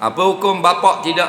Apa hukum bapak tidak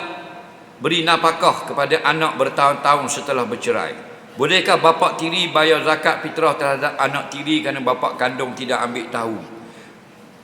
beri nafkah kepada anak bertahun-tahun setelah bercerai? Bolehkah bapak tiri bayar zakat fitrah terhadap anak tiri kerana bapak kandung tidak ambil tahu?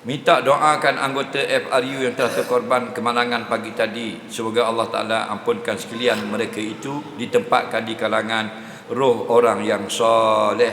Minta doakan anggota FRU yang telah terkorban kemalangan pagi tadi. Semoga Allah Ta'ala ampunkan sekalian mereka itu ditempatkan di kalangan roh orang yang soleh.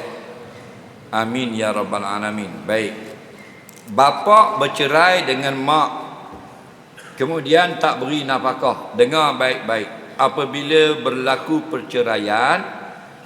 Amin ya rabbal alamin. Baik. Bapa bercerai dengan mak kemudian tak beri nafkah. Dengar baik-baik. Apabila berlaku perceraian,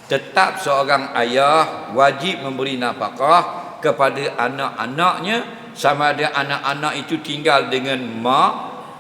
tetap seorang ayah wajib memberi nafkah kepada anak-anaknya sama ada anak-anak itu tinggal dengan mak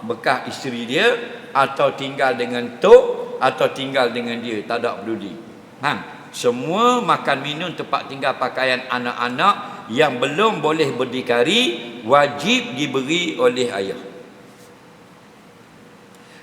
bekas isteri dia atau tinggal dengan tok atau tinggal dengan dia tak ada peduli. Ha, semua makan minum tempat tinggal pakaian anak-anak yang belum boleh berdikari wajib diberi oleh ayah.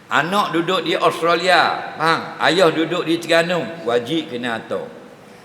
Anak duduk di Australia, ha, ayah duduk di Terengganu, wajib kena atur.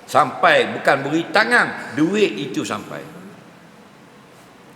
Sampai bukan beri tangan, duit itu sampai.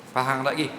Faham lagi?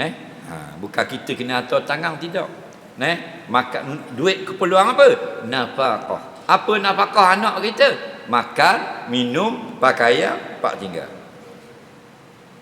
Neh? Ha, bukan kita kena atur tangan tidak. Neh, makan duit keperluan apa? Nafkah. Apa nafkah anak kita? Makan, minum, pakaian, pak tinggal.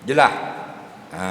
Jelas? Ha.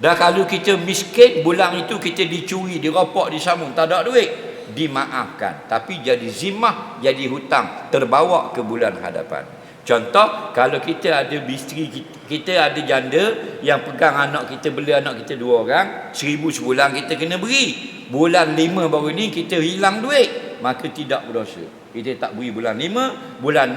Dah kalau kita miskin bulan itu kita dicuri, dirapok, disambung, tak ada duit, dimaafkan. Tapi jadi zimah, jadi hutang, terbawa ke bulan hadapan. Contoh, kalau kita ada isteri, kita ada janda yang pegang anak kita, beli anak kita dua orang, seribu sebulan kita kena beri. Bulan lima baru ni kita hilang duit, maka tidak berdosa. Kita tak beri bulan lima, bulan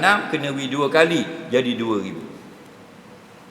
enam kena beri dua kali, jadi dua ribu.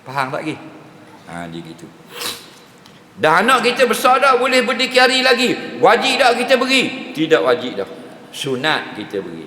Faham tak lagi? Ha, dia gitu. Dah anak kita besar dah boleh berdikari lagi. Wajib tak kita beri? Tidak wajib dah. Sunat kita beri.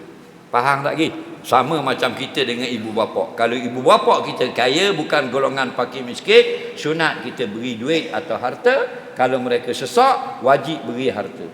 Faham tak lagi? Sama macam kita dengan ibu bapa. Kalau ibu bapa kita kaya bukan golongan fakir miskin, sunat kita beri duit atau harta. Kalau mereka sesak, wajib beri harta.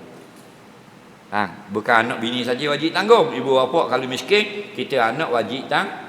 Ha, bukan anak bini saja wajib tanggung. Ibu bapa kalau miskin, kita anak wajib tang tanggung.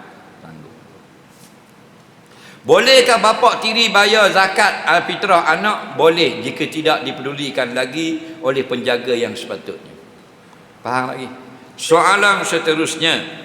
Bolehkah bapa tiri bayar zakat al-fitrah anak? Boleh jika tidak dipedulikan lagi oleh penjaga yang sepatutnya. Faham lagi? Soalan seterusnya,